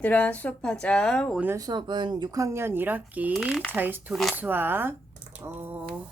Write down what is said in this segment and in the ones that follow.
얘들아 수업하자. 오늘 수업은 6학년 1학기 자이스토리 수학 어,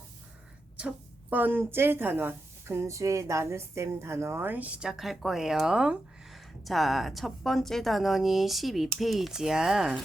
첫 번째 단원 분수의 나눗셈 단원 시작할 거예요. 자, 첫 번째 단원이 12페이지야.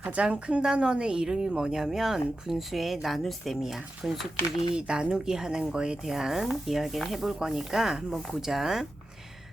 가장 큰 단원의 이름이 뭐냐면 분수의 나눗셈이야. 분수끼리 나누기 하는 거에 대한 이야기를 해볼 거니까 한번 보자.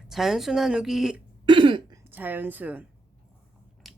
자연수 나누기 자연수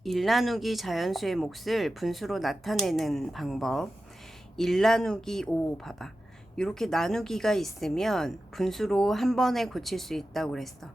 1 나누기 자연수의 몫을 분수로 나타내는 방법. 1 나누기 5 봐봐. 이렇게 나누기가 있으면 분수로 한 번에 고칠 수 있다고 그랬어.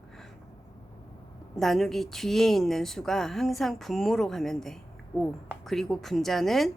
나누기 뒤에 있는 수가 항상 분모로 가면 돼. 5. 그리고 분자는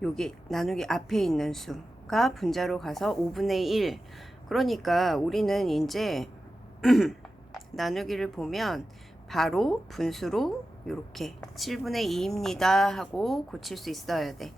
여기 나누기 앞에 있는 수가 분자로 가서 5분의 1. 그러니까 우리는 이제 나누기를 보면 바로 분수로 이렇게 7분의 2입니다 하고 고칠 수 있어야 돼.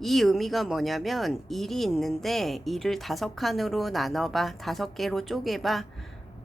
이 의미가 뭐냐면 1이 있는데 1을 다섯 칸으로 나눠봐. 다섯 개로 쪼개봐.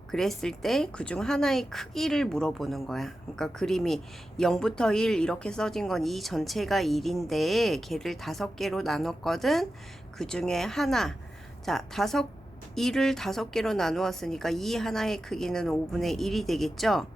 그랬을 때 그중 하나의 크기를 물어보는 거야. 그러니까 그림이 0부터 1 이렇게 써진 건 이 전체가 1인데 걔를 다섯 개로 나눴거든. 그 중에 하나. 자, 다섯 1을 다섯 개로 나누었으니까 이 하나의 크기는 5분의 1이 되겠죠?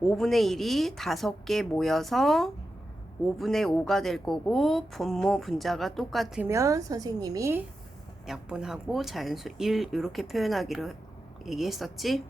5분의 1이 다섯 개 모여서 5분의 5가 될 거고 분모 분자가 똑같으면 선생님이 약분하고 자연수 1 이렇게 표현하기로 얘기했었지.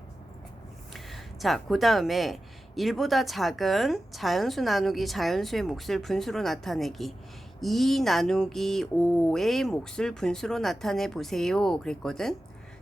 자, 그 다음에 1보다 작은 자연수 나누기 자연수의 몫을 분수로 나타내기. 2 나누기 5의 몫을 분수로 나타내 보세요. 그랬거든.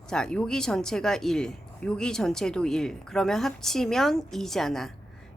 자, 여기 전체가 1, 여기 전체도 1. 그러면 합치면 2잖아.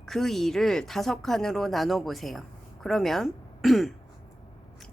그 2를 다섯 칸으로 나눠 보세요. 그러면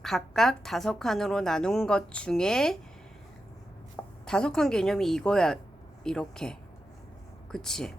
각각 다섯 칸으로 나눈 것 중에 다섯 칸 개념이 이거야. 이렇게. 그치?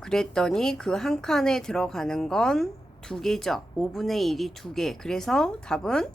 그랬더니 그 한 칸에 들어가는 건 두 개죠. 5분의 1이 두 개. 그래서 답은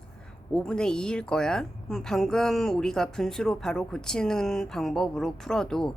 5분의 2일 거야. 그럼 방금 우리가 분수로 바로 고치는 방법으로 풀어도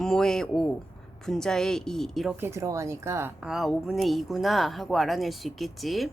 분모의 5, 분자의 2 이렇게 들어가니까 아 5분의 2구나 하고 알아낼 수 있겠지.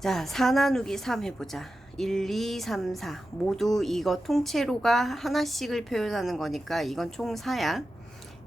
자, 4 나누기 3 해보자. 1, 2, 3, 4 모두 이거 통째로가 하나씩을 표현하는 거니까 이건 총 4야.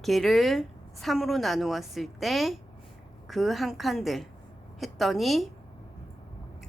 걔를 3으로 나누었을 때 그 한 칸들 했더니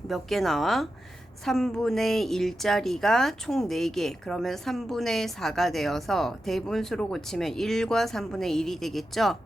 몇 개 나와? 3분의 1짜리가 총 4개. 그러면 3분의 4가 되어서 대분수로 고치면 1과 3분의 1이 되겠죠?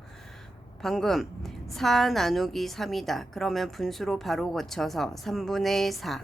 방금 4 나누기 3이다. 그러면 분수로 바로 고쳐서 3분의 4.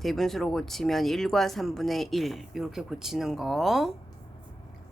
대분수로 고치면 1과 3분의 1. 이렇게 고치는 거.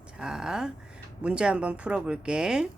자, 문제 한번 풀어볼게.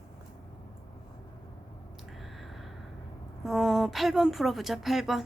어, 8번 풀어보자, 8번.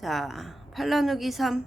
자, 8 나누기 3.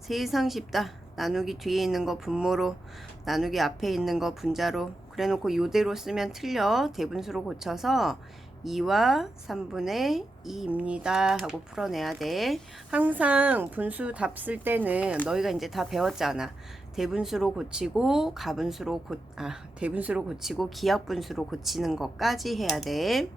세상 쉽다. 나누기 뒤에 있는 거 분모로, 나누기 앞에 있는 거 분자로. 그래 놓고 요대로 쓰면 틀려. 대분수로 고쳐서 2와 3분의 2입니다. 하고 풀어내야 돼. 항상 분수 답 쓸 때는 너희가 이제 다 배웠잖아. 대분수로 고치고, 가분수로 고, 아, 대분수로 고치고, 기하분수로 고치는 것까지 해야 돼.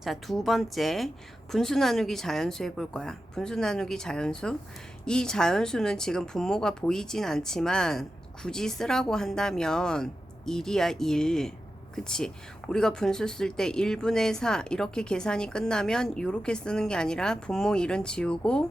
자, 두 번째. 분수 나누기 자연수 해볼 거야. 분수 나누기 자연수. 이 자연수는 지금 분모가 보이진 않지만 굳이 쓰라고 한다면 1이야 1. 그치? 우리가 분수 쓸 때 1분의 4 이렇게 계산이 끝나면 이렇게 쓰는 게 아니라 분모 1은 지우고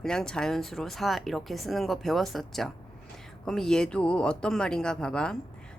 그냥 자연수로 4 이렇게 쓰는 거 배웠었죠. 그럼 얘도 어떤 말인가 봐봐.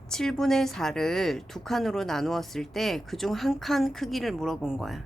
7분의 4를 두 칸으로 나누었을 때 그 중 한 칸 크기를 물어본 거야.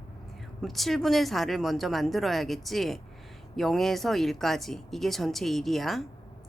그럼 7분의 4를 먼저 만들어야겠지. 0에서 1까지. 이게 전체 1이야.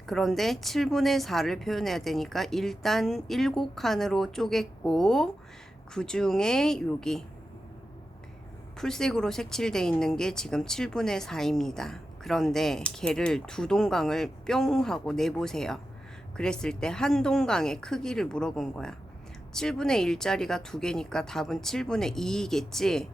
그런데 7분의 4를 표현해야 되니까 일단 7칸으로 쪼갰고 그 중에 여기 풀색으로 색칠되어 있는 게 지금 7분의 4입니다. 그런데 걔를 두 동강을 뿅 하고 내보세요. 그랬을 때 한 동강의 크기를 물어본 거야. 7분의 1짜리가 두 개니까 답은 7분의 2이겠지?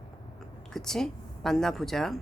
그치? 만나보자.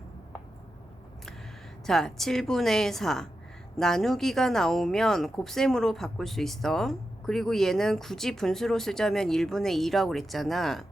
자, 7분의 4. 나누기가 나오면 곱셈으로 바꿀 수 있어. 그리고 얘는 굳이 분수로 쓰자면 1분의 2라고 그랬잖아.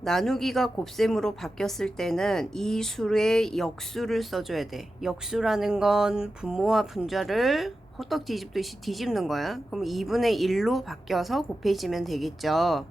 나누기가 곱셈으로 바뀌었을 때는 이 수의 역수를 써줘야 돼. 역수라는 건 분모와 분자를 호떡 뒤집듯이 뒤집는 거야. 그럼 2분의 1로 바뀌어서 곱해지면 되겠죠.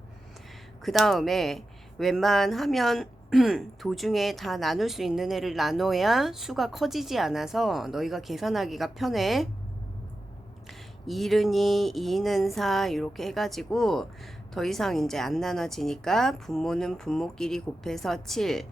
그 다음에 웬만하면 도중에 다 나눌 수 있는 애를 나눠야 수가 커지지 않아서 너희가 계산하기가 편해. 1은 2, 2는 4 이렇게 해가지고 더 이상 이제 안 나눠지니까 분모는 분모끼리 곱해서 7,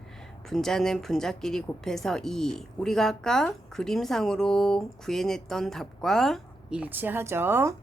분자는 분자끼리 곱해서 2. 우리가 아까 그림상으로 구해냈던 답과 일치하죠.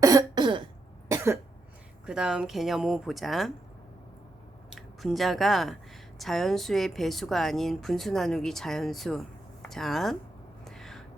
그 다음 개념 5 보자. 분자가 자연수의 배수가 아닌 분수 나누기 자연수. 자,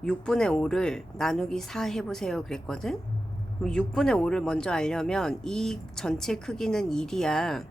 6분의 5를 나누기 4 해보세요. 그랬거든? 그럼 6분의 5를 먼저 알려면 이 전체 크기는 1이야.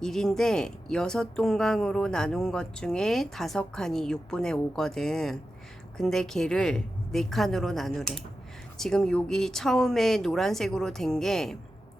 1인데 6동강으로 나눈 것 중에 5칸이 6분의 5거든. 근데 걔를 4칸으로 나누래. 지금 여기 처음에 노란색으로 된 게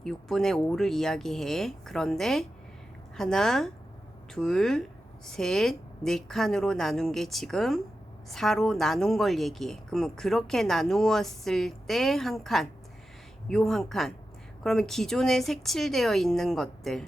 6분의 5를 이야기해. 그런데 하나, 둘, 셋, 네 칸으로 나눈 게 지금 4로 나눈 걸 얘기해. 그러면 그렇게 나누었을 때 한 칸, 요 한 칸. 그러면 기존에 색칠되어 있는 것들,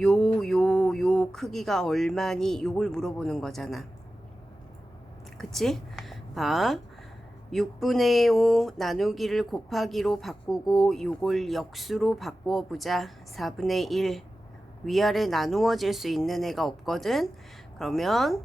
요, 요, 요 크기가 얼마니? 요걸 물어보는 거잖아. 그치? 봐. 6분의 5 나누기를 곱하기로 바꾸고 요걸 역수로 바꾸어 보자. 4분의 1 위아래 나누어질 수 있는 애가 없거든. 그러면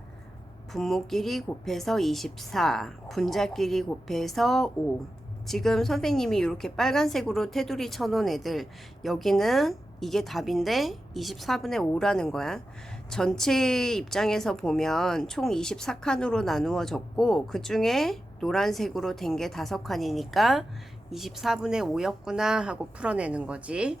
분모끼리 곱해서 24, 분자끼리 곱해서 5. 지금 선생님이 이렇게 빨간색으로 테두리 쳐놓은 애들 여기는 이게 답인데 24분의 5라는 거야. 전체 입장에서 보면 총 24칸으로 나누어졌고 그 중에 노란색으로 된 게 5칸이니까 24분의 5였구나 하고 풀어내는 거지.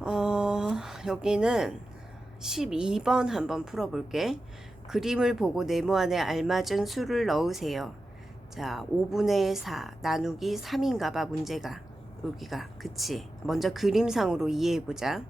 어, 여기는 12번 한번 풀어볼게. 그림을 보고 네모 안에 알맞은 수를 넣으세요. 자, 5분의 4 나누기 3인가 봐, 문제가. 여기가. 그치? 먼저 그림상으로 이해해보자.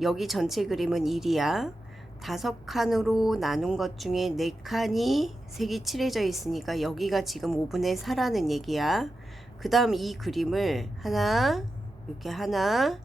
여기 전체 그림은 1이야. 다섯 칸으로 나눈 것 중에 네 칸이 색이 칠해져 있으니까 여기가 지금 5분의 4라는 얘기야. 그 다음 이 그림을 하나, 이렇게 하나,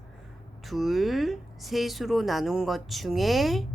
둘, 셋으로 나눈 것 중에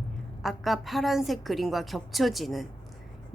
아까 파란색 그림과 겹쳐지는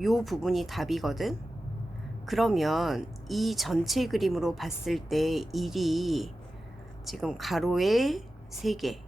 요 부분이 답이거든. 그러면 이 전체 그림으로 봤을 때 1이 지금 가로에 3개,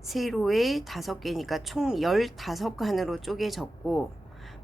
세로에 5개니까 총 15칸으로 쪼개졌고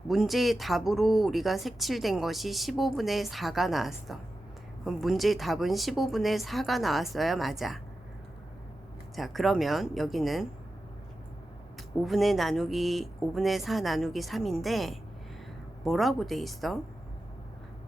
문제의 답으로 우리가 색칠된 것이 15분의 4가 나왔어. 그럼 문제의 답은 15분의 4가 나왔어야 맞아. 자, 그러면 여기는 5분의 나누기 5분의 4 나누기 3인데 뭐라고 돼 있어?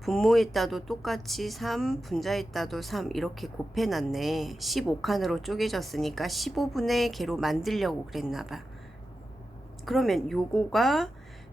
분모에 따도 똑같이 3, 분자에 따도 3 이렇게 곱해놨네. 15칸으로 쪼개졌으니까 15분의 개로 만들려고 그랬나봐. 그러면 요거가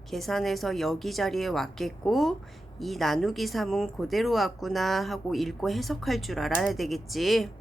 계산해서 여기 자리에 왔겠고 이 나누기 3은 그대로 왔구나 하고 읽고 해석할 줄 알아야 되겠지.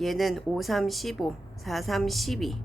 얘는 5, 3, 15, 4, 3, 12.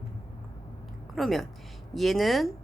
그러면 얘는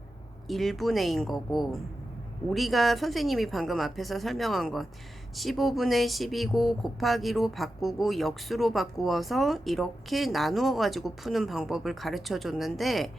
1분의인 거고 우리가 선생님이 방금 앞에서 설명한 건 15분의 10이고 곱하기로 바꾸고 역수로 바꾸어서 이렇게 나누어 가지고 푸는 방법을 가르쳐 줬는데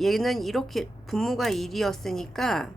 얘는 이렇게 분모가 1이었으니까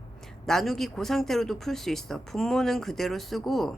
나누기 그 상태로도 풀 수 있어. 분모는 그대로 쓰고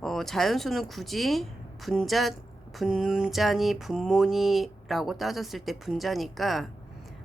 어, 자연수는 굳이 분자 분자니 분모니 라고 따졌을 때 분자니까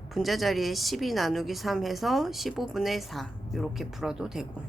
분자 자리에 12 나누기 3 해서 15분의 4 이렇게 풀어도 되고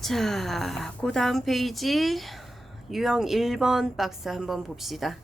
자, 그 다음 페이지 유형 1번 박스 한번 봅시다.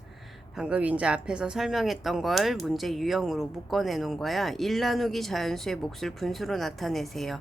방금 이제 앞에서 설명했던 걸 문제 유형으로 묶어내 놓은 거야. 1 나누기 자연수의 몫을 분수로 나타내세요.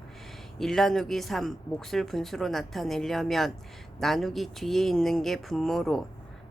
1 나누기 3 몫을 분수로 나타내려면 나누기 뒤에 있는 게 분모로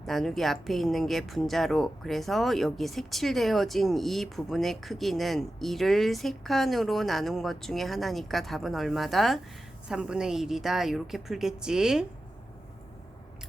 나누기 앞에 있는 게 분자로 그래서 여기 색칠되어진 이 부분의 크기는 2를 3칸으로 나눈 것 중에 하나니까 답은 얼마다? 3분의 1이다. 이렇게 풀겠지.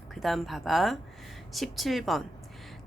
그 다음 봐봐. 17번.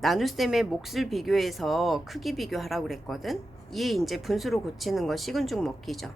나눗셈의 몫을 비교해서 크기 비교하라고 그랬거든. 얘 이제 분수로 고치는 거 식은 죽 먹기죠.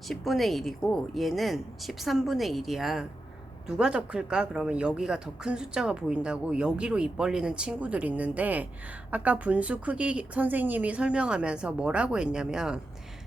10분의 1이고 얘는 13분의 1이야. 누가 더 클까? 그러면 여기가 더 큰 숫자가 보인다고 여기로 입 벌리는 친구들 있는데 아까 분수 크기 선생님이 설명하면서 뭐라고 했냐면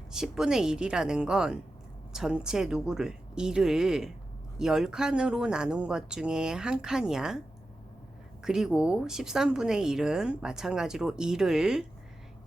10분의 1이라는 건 전체 누구를 1을 10칸으로 나눈 것 중에 한 칸이야. 그리고 13분의 1은 마찬가지로 1을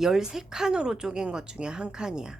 13칸으로 쪼갠 것 중에 한 칸이야.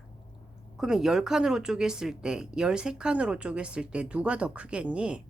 그러면 10칸으로 쪼갰을 때, 13칸으로 쪼갰을 때 누가 더 크겠니?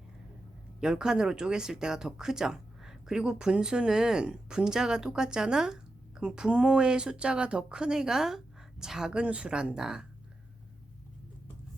10칸으로 쪼갰을 때가 더 크죠. 그리고 분수는 분자가 똑같잖아? 그럼 분모의 숫자가 더 큰 애가 작은 수란다.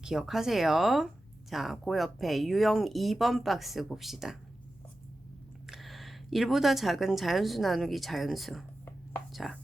기억하세요. 자, 그 옆에 유형 2번 박스 봅시다. 1보다 작은 자연수 나누기 자연수. 자,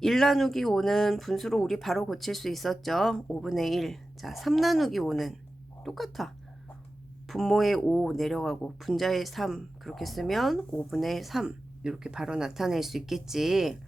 1 나누기 5는 분수로 우리 바로 고칠 수 있었죠. 5분의 1. 자, 3 나누기 5는 똑같아. 분모의 5 내려가고 분자의 3 그렇게 쓰면 5분의 3 이렇게 바로 나타낼 수 있겠지.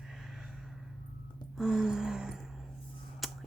음,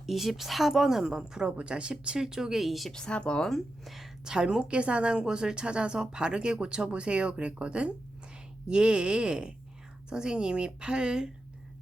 24번 한번 풀어보자. 17쪽에 24번. 잘못 계산한 곳을 찾아서 바르게 고쳐보세요. 그랬거든. 얘 선생님이 8,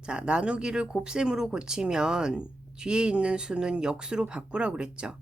자, 나누기를 곱셈으로 고치면 뒤에 있는 수는 역수로 바꾸라고 그랬죠.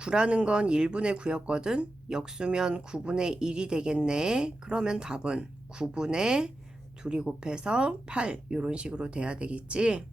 9라는 건 1분의 9였거든. 역수면 9분의 1이 되겠네. 그러면 답은 9분의 2이 곱해서 8 이런 식으로 돼야 되겠지.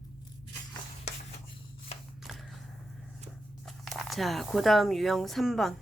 자, 그 다음 유형 3번.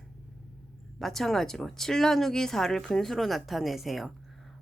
마찬가지로 7 나누기 4를 분수로 나타내세요.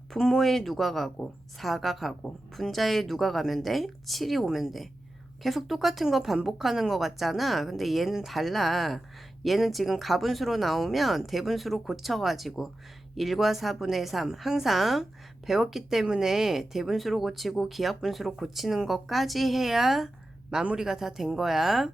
분모에 누가 가고 4가 가고 분자에 누가 가면 돼? 7이 오면 돼. 계속 똑같은 거 반복하는 거 같잖아. 근데 얘는 달라. 얘는 지금 가분수로 나오면 대분수로 고쳐가지고 1과 4분의 3 항상 배웠기 때문에 대분수로 고치고 기하분수로 고치는 것까지 해야 마무리가 다 된 거야.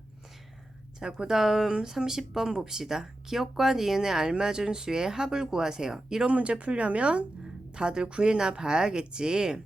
자, 그 다음 30번 봅시다. 기억과 니은에 알맞은 수의 합을 구하세요. 이런 문제 풀려면 다들 구해나 봐야겠지.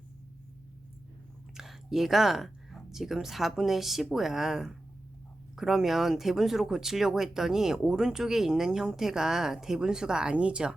얘가 지금 4분의 15야. 그러면 대분수로 고치려고 했더니 오른쪽에 있는 형태가 대분수가 아니죠.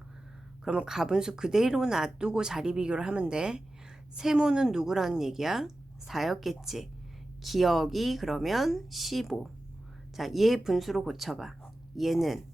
그러면 가분수 그대로 놔두고 자리 비교를 하면 돼. 세모는 누구라는 얘기야? 4였겠지. 기억이 그러면 15. 자, 얘 분수로 고쳐봐. 얘는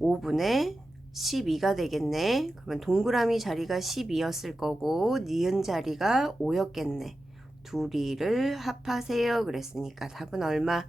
5분의 12가 되겠네. 그러면 동그라미 자리가 12였을 거고 니은 자리가 5였겠네. 둘이를 합하세요. 그랬으니까 답은 얼마?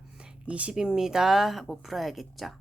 20입니다. 하고 풀어야겠죠.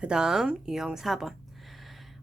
그 다음 유형 4번.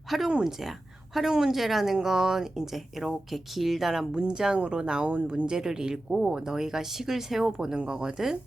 활용 문제야. 활용 문제라는 건 이제 이렇게 길다란 문장으로 나온 문제를 읽고 너희가 식을 세워보는 거거든.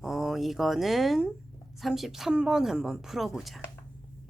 어, 이거는 33번 한번 풀어보자.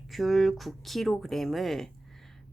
귤 9kg을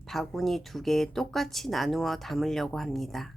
바구니 두 개에 똑같이 나누어 담으려고 합니다.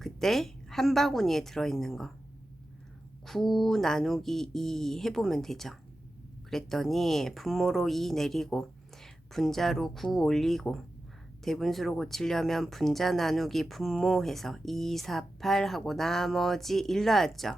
그때 한 바구니에 들어있는 거. 9 나누기 2 해보면 되죠. 그랬더니 분모로 2 내리고 분자로 9 올리고 대분수로 고치려면 분자 나누기 분모해서 2, 4, 8 하고 나머지 1 나왔죠.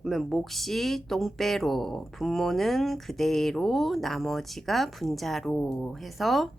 그러면 몫이 똥배로 분모는 그대로 나머지가 분자로 해서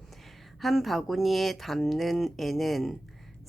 한 바구니에 담는 애는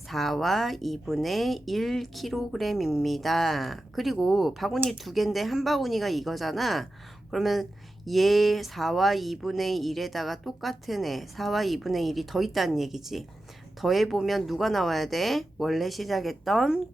4와 2분의 1kg입니다. 그리고 바구니 두 개인데 한 바구니가 이거잖아. 그러면 얘 4와 2분의 1에다가 똑같은 애 4와 2분의 1이 더 있다는 얘기지. 더해보면 누가 나와야 돼? 원래 시작했던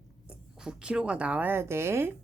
9kg가 나와야 돼.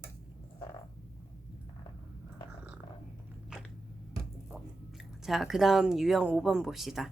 자, 그 다음 유형 5번 봅시다.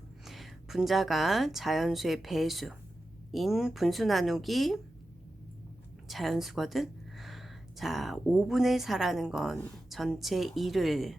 분자가 자연수의 배수 인 분수 나누기 자연수거든. 자, 5분의 4라는 건 전체 1을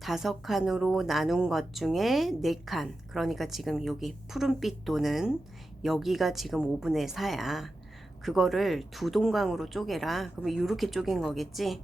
다섯 칸으로 나눈 것 중에 4칸. 그러니까 지금 여기 푸른빛 도는 여기가 지금 5분의 4야. 그거를 두 동강으로 쪼개라. 그러면 이렇게 쪼갠 거겠지?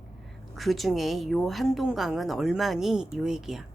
그 중에 요 한 동강은 얼마니? 요 얘기야.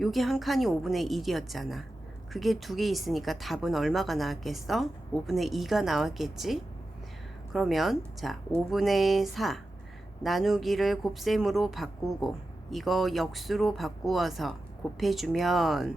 여기 한 칸이 5분의 1이었잖아. 그게 두 개 있으니까 답은 얼마가 나왔겠어? 5분의 2가 나왔겠지? 그러면 자 5분의 4 나누기를 곱셈으로 바꾸고 이거 역수로 바꾸어서 곱해주면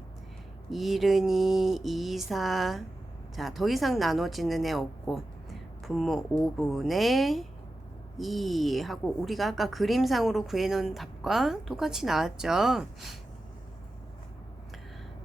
1은이 2, 4 자, 더 이상 나눠지는 애 없고 분모 5분의 2 하고 우리가 아까 그림상으로 구해놓은 답과 똑같이 나왔죠.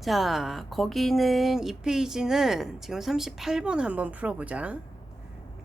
자, 거기는 이 페이지는 지금 38번 한번 풀어보자.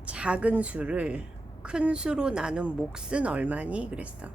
작은 수를 큰 수로 나눈 몫은 얼마니? 그랬어.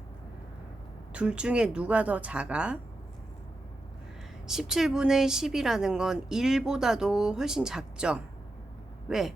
둘 중에 누가 더 작아? 17분의 10이라는 건 1보다도 훨씬 작죠? 왜?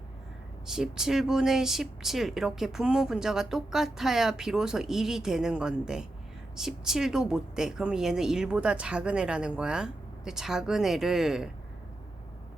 17분의 17 이렇게 분모 분자가 똑같아야 비로소 1이 되는 건데 17도 못 돼. 그러면 얘는 1보다 작은 애라는 거야. 근데 작은 애를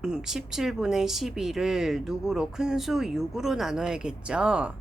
음, 17분의 12를 누구로 큰 수 6으로 나눠야겠죠.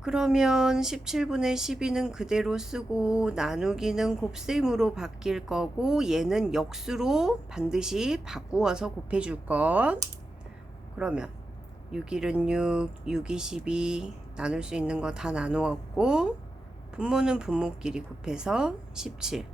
그러면 17분의 12는 그대로 쓰고 나누기는 곱셈으로 바뀔 거고 얘는 역수로 반드시 바꾸어서 곱해줄 것. 그러면 6일은 6, 6이 12 나눌 수 있는 거 다 나누었고 분모는 분모끼리 곱해서 17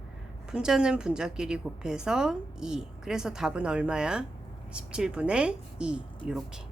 분자는 분자끼리 곱해서 2 그래서 답은 얼마야? 17분의 2 이렇게.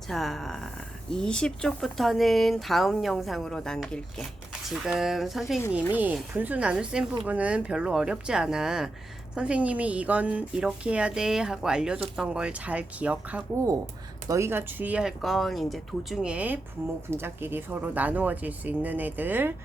자 20쪽부터는 다음 영상으로 남길게. 지금 선생님이 분수 나눗셈 부분은 별로 어렵지 않아 선생님이 이건 이렇게 해야 돼 하고 알려줬던 걸 잘 기억하고 너희가 주의할 건 이제 도중에 분모 분자끼리 서로 나누어질 수 있는 애들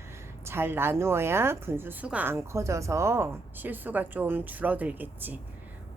잘 나누어야 분수 수가 안 커져서 실수가 좀 줄어들겠지.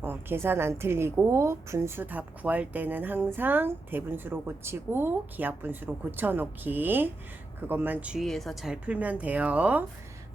어, 계산 안 틀리고 분수 답 구할 때는 항상 대분수로 고치고 기하분수로 고쳐놓기 그것만 주의해서 잘 풀면 돼요.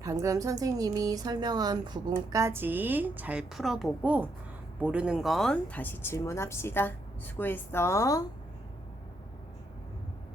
방금 선생님이 설명한 부분까지 잘 풀어보고 모르는 건 다시 질문합시다. 수고했어.